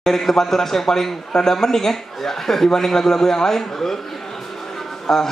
lirik depan tunas yang paling rada mending ya Iya. dibanding lagu-lagu yang lain. Ah,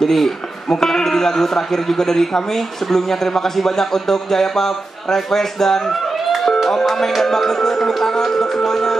jadi mungkin akan jadi lagu terakhir juga dari kami. Sebelumnya terima kasih banyak untuk Jaya Pap, Request dan Om Ameng dan Mbak Keke. Tepuk tangan untuk semuanya.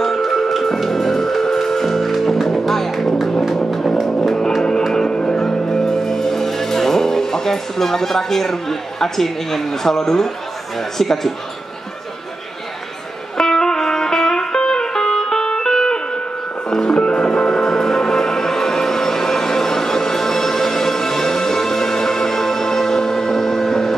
Ah ya. Oke, sebelum lagu terakhir, Acin ingin solo dulu. Sikat Cin.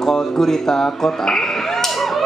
Called Gurita Kota.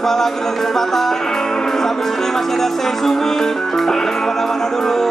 Berjumpa lagi dari kesempatan. Sampai sini masih ada Sesumi. Jangan ke mana-mana dulu.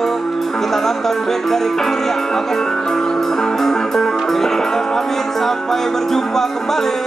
Kita nonton band dari Korea. Oke. Jadi kita pamit. Sampai berjumpa kembali.